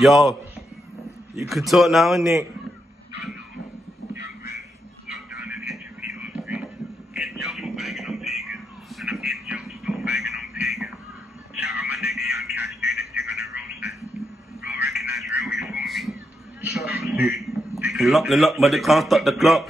Yo, you can talk now, Nick. Lock the lock, but they can't stop the clock.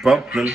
Problem.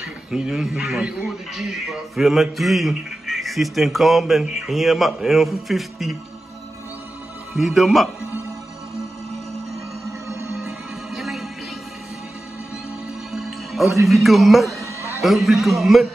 Free my team. System coming. Here, I'm up for 50. Need them up. Enrico man, Enrico man,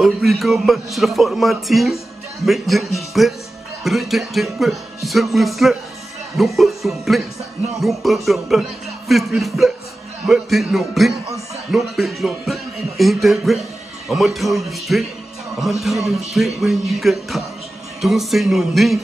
Enrico man. Should have fought my team. Make you eat but I can't get wet. Shut with slap. No bust, no blink. No bust, no blink. Fist with flex. But take no blink. No bitch, no blink. Ain't that rip? I'ma tell you straight. I'ma tell you straight when you get touched. Don't say no name.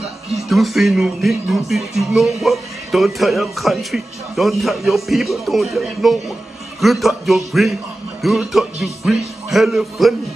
Don't say no name. Don't you know what. Don't tell your country. Don't tell your people. Don't tell no one. Good touch your grave. Good touch your grave. Hella funny.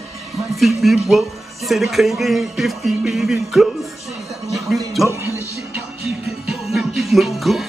See me walk. Say the can't get 50 baby close. Make me jump. Make me go.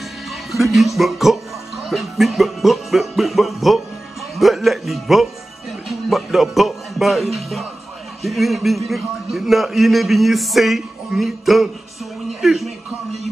Make me go. Make me go. Make me go. But let me go. But the boat, but not in it you say, you done.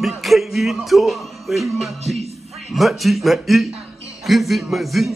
Became you talk. Much eat my eat. Kiss it, my Z.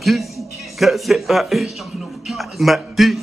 Kiss. Cause it, my eat. My D.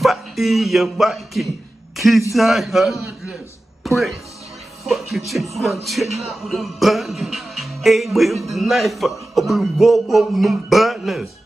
Fatty, your wacky. Kiss, I heard. Prick. Fucking chick, one chick. The button. Ain't with the knife. I'll be whoa, whoa, them buttons.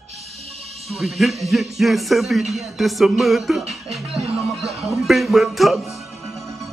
Yeah, yeah, yeah, Sevi, this a murder. Big my.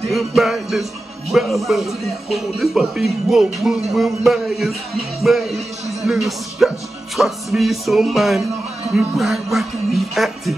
You buy this. Rubber, this puppy, whoa, whoa, whoa, bias, bias, little strap, trust me, so mine, we right, right, we acting.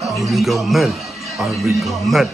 Are we go man? Are we go man?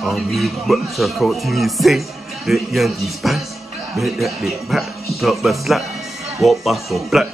Are we what the protein you say? The young spice, let that big back, drop a slap. Walk past no black,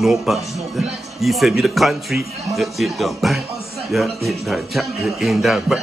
no pass. You said be the country, it it the back, yeah, it that chat, it in that back.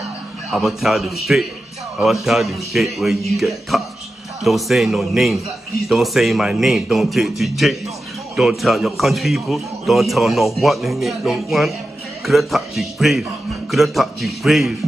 I'ma tell you straight, I'ma tell you straight where you get touched. Don't say no name, don't say my name, don't take to jail. Don't tell your country people, don't tell no one, no one. Coulda touched you grave, coulda touched you grave.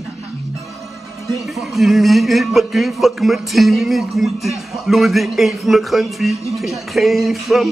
Me fucking fuck my team, nigga. Lord, they ain't from the country. They came from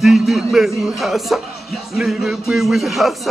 deep in man house. Live it was house.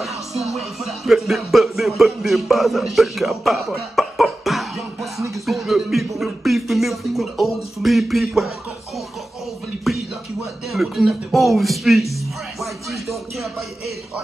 But they but they but they buzz up, but got papa. People, people, beefing them Look in the old streets.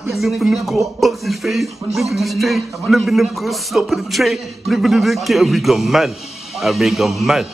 Living them go bust his face, living the straight, living them go stop at the train, living in the care. We go man, I we go man,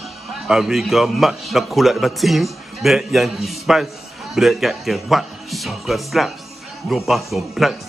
I we go man. Now call out my team, bet Yankee spice, but that get get what? Sugar slaps. No boss, no plant.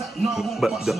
But the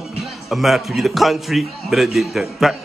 America be the country, but it did that back.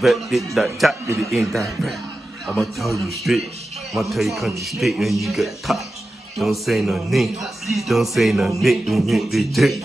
But it that chat, but it ain't that back. I'ma tell you straight. I'ma tell you country straight when you get touched. Don't say no name. Don't say no you reject.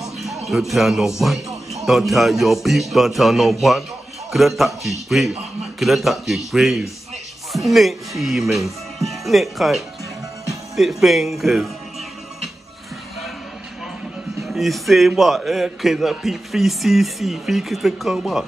Don't tell no one. Don't tell your people. Don't tell no one. Coulda touched you grave. Coulda touched you grave. Snake humans. Snake kind. Snake fingers. You say what? Eh, kids are P3CC. Three kids can come what?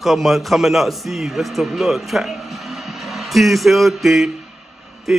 Come on, coming out see. Let's talk little track. TCLD. They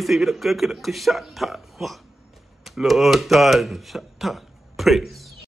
say we the good, good, shot, What? Lord, done, shot, Praise.